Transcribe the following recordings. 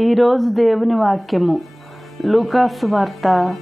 ఈరోజు దేవుని వాక్యము. లూకాసు వార్త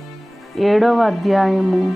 ఏడవ అధ్యాయము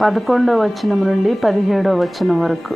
పదకొండవ వచనం నుండి పదిహేడవ వచనం వరకు.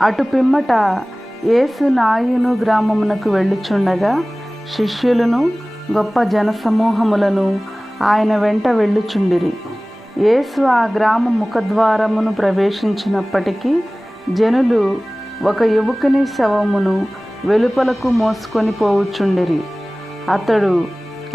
అటు పిమ్మట యేసు నాయును గ్రామమునకు వెళ్ళుచుండగా శిష్యులను గొప్ప జనసమూహములను ఆయన వెంట వెళ్ళుచుండిరి. యేసు ఆ గ్రామ ముఖద్వారమును ప్రవేశించినప్పటికీ జనులు ఒక యువకుని శవమును వెలుపలకు మోసుకొని పోవుచుండిరి. అతడు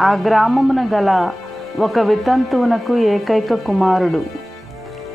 ఆ గ్రామమున గల ఒక వితంతువునకు ఏకైక కుమారుడు.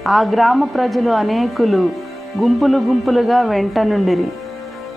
ఆ గ్రామ ప్రజలు అనేకులు గుంపులు గుంపులుగా వెంట నుండిరి.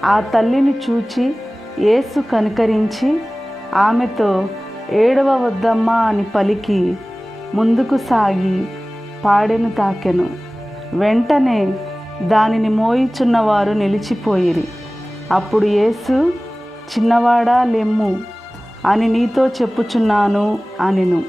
ఆ తల్లిని చూచి యేసు కనికరించి ఆమెతో ఏడవ వద్దమ్మా అని పలికి ముందుకు సాగి పాడెను తాకెను. వెంటనే దానిని మోయిచున్నవారు నిలిచిపోయిరి. అప్పుడు యేసు చిన్నవాడా లెమ్ము అని నీతో చెప్పుచున్నాను అనిను.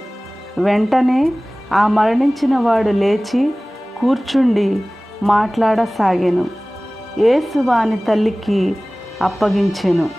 వెంటనే ఆ మరణించిన వాడు లేచి కూర్చుండి మాట్లాడసాగాను. యేసు వాని తల్లికి అప్పగించెను.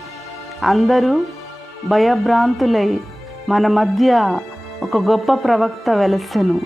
అందరూ భయభ్రాంతులై మన మధ్య ఒక గొప్ప ప్రవక్త వెలసెను.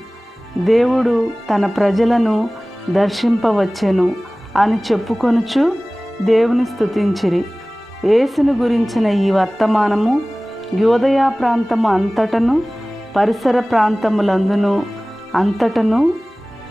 దేవుడు తన ప్రజలను దర్శింపవచ్చెను అని చెప్పుకొనుచు దేవుని స్థుతించిరి యేసును గురించిన ఈ వర్తమానము యోదయ ప్రాంతము అంతటను పరిసర ప్రాంతములందును అంతటను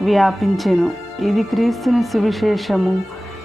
వ్యాపించెను. ఇది క్రీస్తుని సువిశేషము.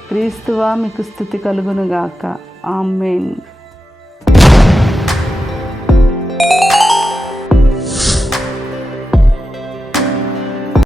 క్రీస్తువా మీకు స్థుతి కలుగునుగాక. ఆమెన్.